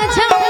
माझ्या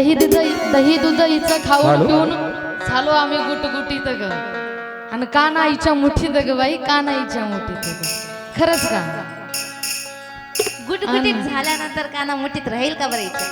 दही दूध दही दुधईचं खाऊन पिऊन झालो आम्ही गुटगुटीत ग. आणि कान आईच्या मुठीत ग बाई कान आईच्या मुठीत ग. खरंच का? गुटगुटीत झाल्यानंतर काना मुठीत राहील का बरं इथे?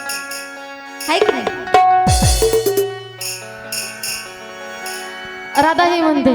हाय की नाही? राधा ही म्हणते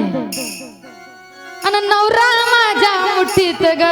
आणि नवरा माझ्या मुठीत ग.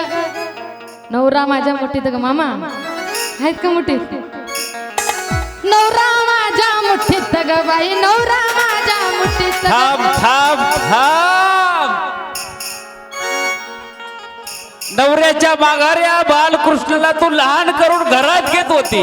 नवरा माझ्या मुठीत ग मामा आहेत का मुठीत? नवरा माझ्या मुठीत ग बाई नवरा माझ्या मुठीत. थांब थांब थांब. नवऱ्याच्या माघाऱ्या बालकृष्णाला तू लहान करून घरात घेत होती.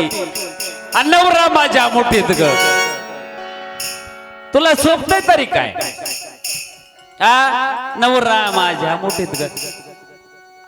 आणि नवरा माझ्या मुठीत ग. तुला सोपतय तरी काय? आ? नवरा माझ्या मुठीत ग.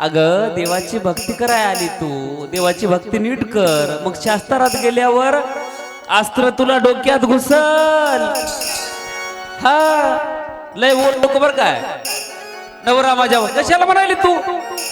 अग देवाची भक्ती कराय आली तू. देवाची भक्ती नीट कर. मग शास्त्रात गेल्यावर अस्त्र तुला डोक्यात घुसल. हा लय बोल नको बर काय नवरा माझ्या कशाला म्हणाली तू?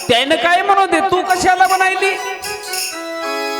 त्यानं काय म्हणू दे? तू कशाला म्हणाली?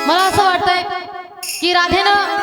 मला असं वाटतंय की राधेनं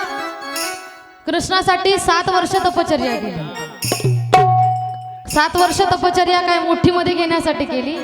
कृष्णासाठी सात वर्ष तपचर्या केली. सात वर्ष तपचर्या काय मुठ्ठीमध्ये घेण्यासाठी केली?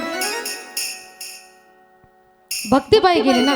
भक्तीबाई केली ना?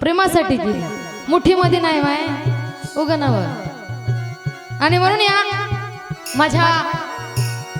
प्रेमासाठी केली मुठीमध्ये नाही माय उगनावर आणि म्हणून या माझ्या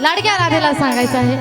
लाडक्या राधेला सांगायचं आहे.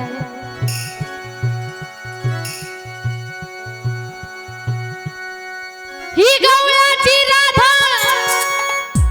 ही गवळाची राधा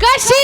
कशी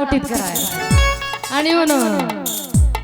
मुठीत करायला. आणि म्हणून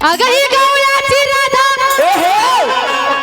अगं ही गवळ्याची राधा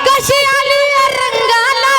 कशी आली या रंगाला?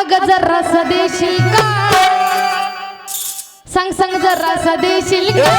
अगं जरा देशील का? सांग सांग जरा देशील का?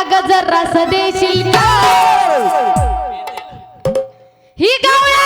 अगं जरा देशील का? ही गवळ्याची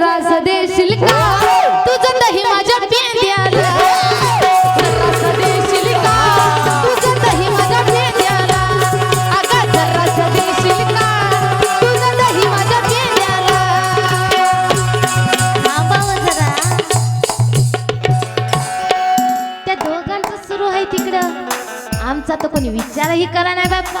आमचा तर कोणी विचारही करा नाही बाप्पा.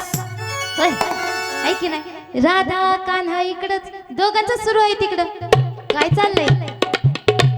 होय. आहे की नाही? राधा कान्हा इकडंच दोघांच सुरू आहे तिकडं. काय चाललंय?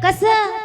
कसं?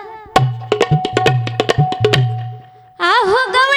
आहो गवण्याची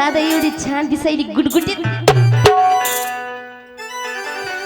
राधा एवढी छान दिसायली गुटगुटीत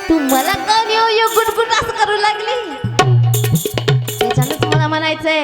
तू मला कोण येऊ येऊ गुटगुट असं करू लागली? त्याच्यानंच मला म्हणायचंय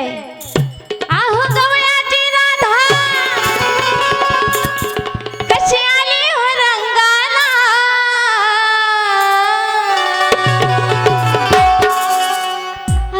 आहो गवळ्याची राधा कशी आली हो रंगाला?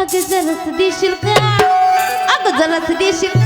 अग जरास देशील का? अग जरास देशील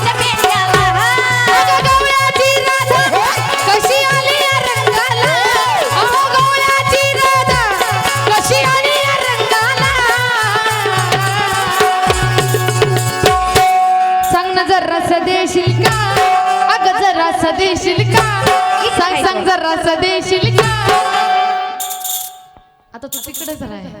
तिकडे जरा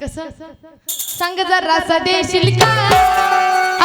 कसं? सांग जरास देशील का?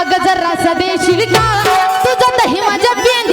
अगं जरासा देशील का? तुझं दही माझ्या पेंड्याला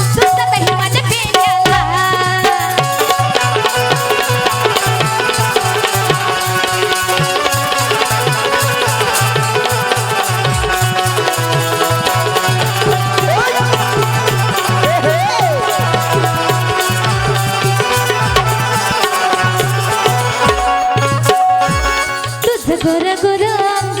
गोर गोर अंग.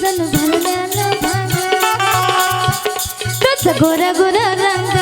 जणू भरल्यानं भांग. गोर गोर रंग.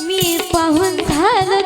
मी पाहून झालो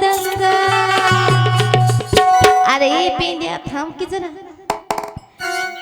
अरे पेंड्या थांब की जरा.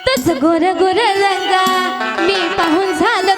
तुझं गोर गोर रंग. मी पाहून झालो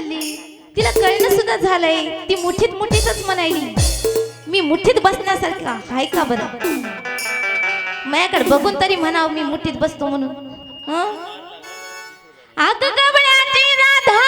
बोलून तिला कळणं सुद्धा झालंय. ती मुठीत मुठीतच म्हणायली मी मुठीत बसण्यासारखा हाय का बरं? माझ्याकडे बघून तरी म्हणाव मी मुठीत बसतो म्हणून. हं? अगं गवळ्याची राधा.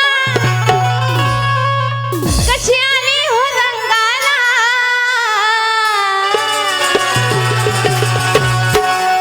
कशी आली हो रंगाला?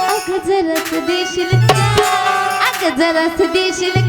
अग जरास देशील अग जरास देशील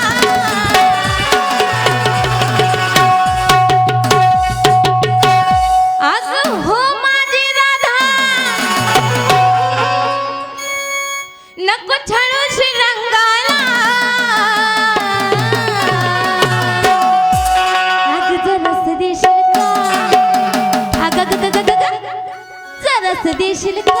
देशील का?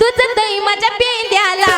तुझं दही माझ्या पेंड्याला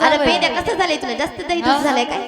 अरे पेद्या कसं झालंय तुला? जास्त दही दूध झालंय काय?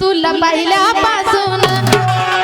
तुला पहिल्यापासून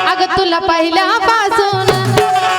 अगं तुला पहिल्यापासून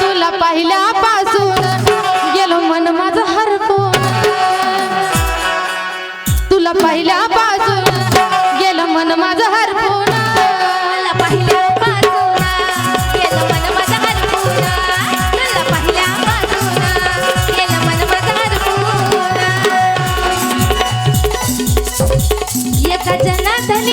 तुला पहिल्यापासून गेलो मन माझं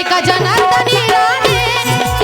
एका जनार्दनी राधे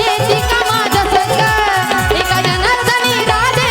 येती का माझ्या संग. एका जनार्दनी राधे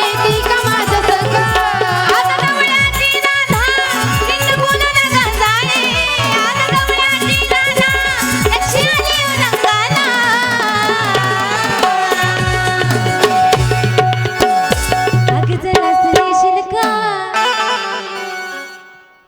येती का माझ्या संग हो का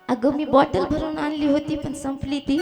अगं मी बॉटल भरून आणली होती पण संपली ती.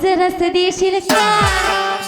आज रस देशील का?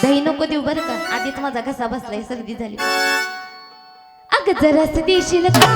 दही नको देऊ बरं का? आधीच माझा घसा बसलाय सर्दी झाली. अग रस देशील का?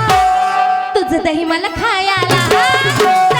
तुझं दही मला खायला.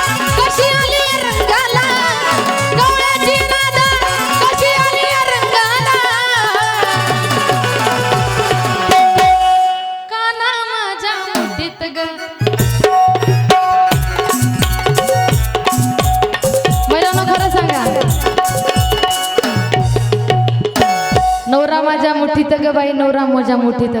माझ्या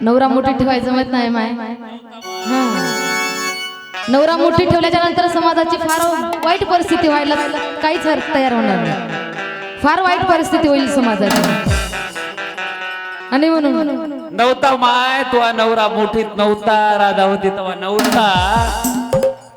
नवरा मोठी ठेवायचं जमत नाही माय. नवरा मोठी ठेवल्याच्या नंतर समाजाची फार वाईट परिस्थिती व्हायला काहीच तयार होणार नाही. फार वाईट परिस्थिती होईल समाजाची. आणि म्हणून नव्हता माय तो नवरा मोठीत नव्हता राधा होती तेव्हा नव्हता.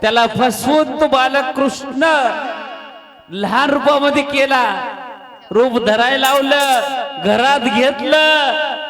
त्याला फसवून तो बालक कृष्ण लहान रूपामध्ये केला. रूप धरायला लावलं. घरात घेतलं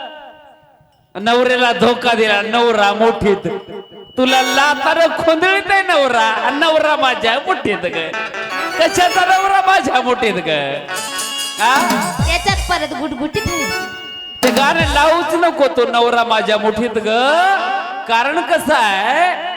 नवऱ्याला धोका दिला नवरा मोठीत. तुला लातार खोंदळीत आहे नवरा नवरा माझ्या मुठीत ग. कशाचा नवरा माझ्या मुठीत ग? त्याच्यात परत गुटगुटीत आहे. ते गाणं लावूच नको तो नवरा माझ्या मुठीत ग. कारण कसं आहे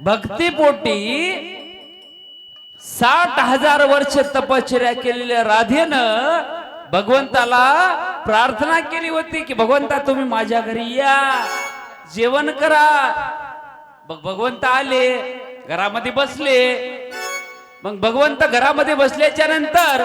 भक्तीपोटी साठ हजार वर्ष तपश्चर्या केलेल्या राधेनं भगवंताला प्रार्थना केली होती की भगवंता तुम्ही माझ्या घरी या. जेवण करा. मग भगवंत आले घरामध्ये बसले. मग भगवंत घरामध्ये बसल्याच्या नंतर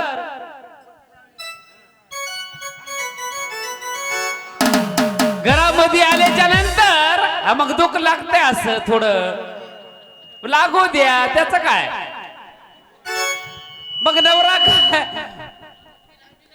घरामध्ये आल्याच्यानंतर मग दुःख लागतंय असं थोडं. लागू द्या त्याच काय? मग नवरा काय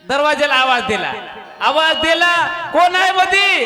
दरवाज्याला आवाज दिला. आवाज दिला कोण आहे मधी?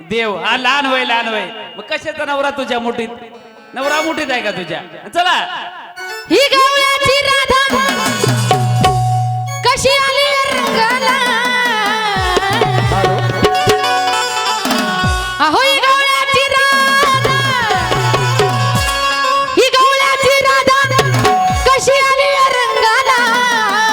देव. हा लहान वय लहान वय. मग कशाचा नवरा तुझ्या मुठीत? नवरा मुठीत आहे का तुझ्या? चला. ही राधा कशी आली रंगाला?